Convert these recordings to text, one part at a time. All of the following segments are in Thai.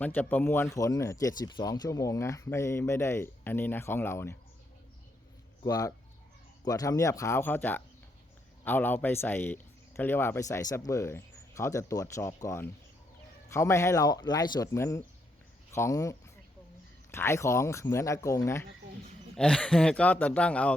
มันจะประมวลผลเจ็ดสิบสองชั่วโมงนะ ไม่ไม่ได้อันนี้นะของเราเนี่ย กว่ากว่าทำเนียบขาวเขาจะเอาเราไปใส่เขาเรียกว่าไปใส่ซับเวอร์เขาจะตรวจสอบก่อน เขาไม่ให้เราไลฟ์สดเหมือนของขายของเหมือนอากงนะ ก็ต้องเอา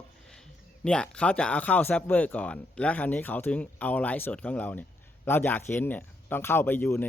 เนี่ยเขาจะเอาเข้าซับเวอร์ก่อน แล้วคราวนี้เขาถึงเอาไลฟ์สดของเราเนี่ย เราอยากเห็นเนี่ยต้องเข้าไปอยู่ใน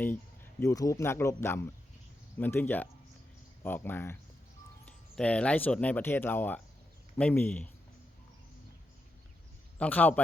YouTube นักรบดำ มันถึงจะออกมา แต่ไลฟ์สดในประเทศเราอะ ไม่มี ต้องเข้าไป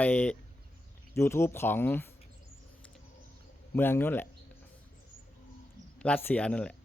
YouTube ของเมืองนู้นแหละ รัสเซียนั่นแหละ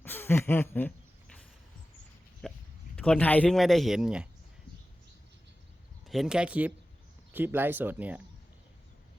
คนไทยถึงไม่ได้เห็นไง เห็นแค่คลิป คลิปไลฟ์สดเนี่ย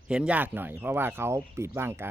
เห็นยากหน่อย เพราะว่าเขาปิดบ้างกะ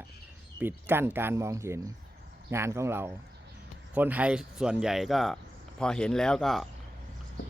ปิดกั้นการมองเห็นงานของเรา คนไทยส่วนใหญ่ก็พอเห็นแล้วก็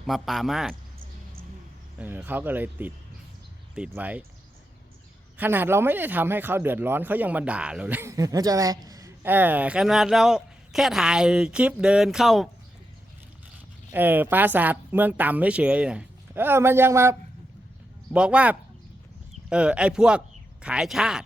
มาปามาดเออเขาก็เลยติดติดไว้ ขนาดเราไม่ได้ทำให้เขาเดือดร้อนเขายังมาด่าเราเลยใช่ไหมเออขนาดเราแค่ถ่ายคลิปเดินเข้า เออปราสาทเมืองต่ำเฉยๆนะเออมันยังมาบอกว่า เออไอ้พวกขายชาติ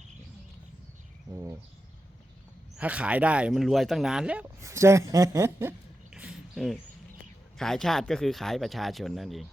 ถ้าขายได้มันรวยตั้งนานแล้วใช่ไหมเออขายชาติก็คือขายประชาชนนั่นเอง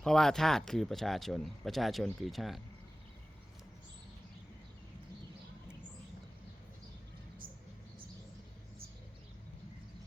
เพราะว่าชาติคือประชาชน ประชาชนคือชาติ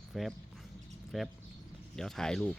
แฟบแฟบเดี๋ยวถ่ายรูป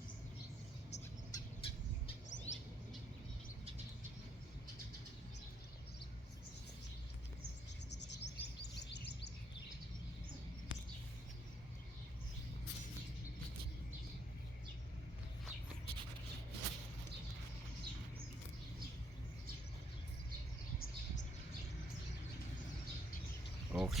โอเค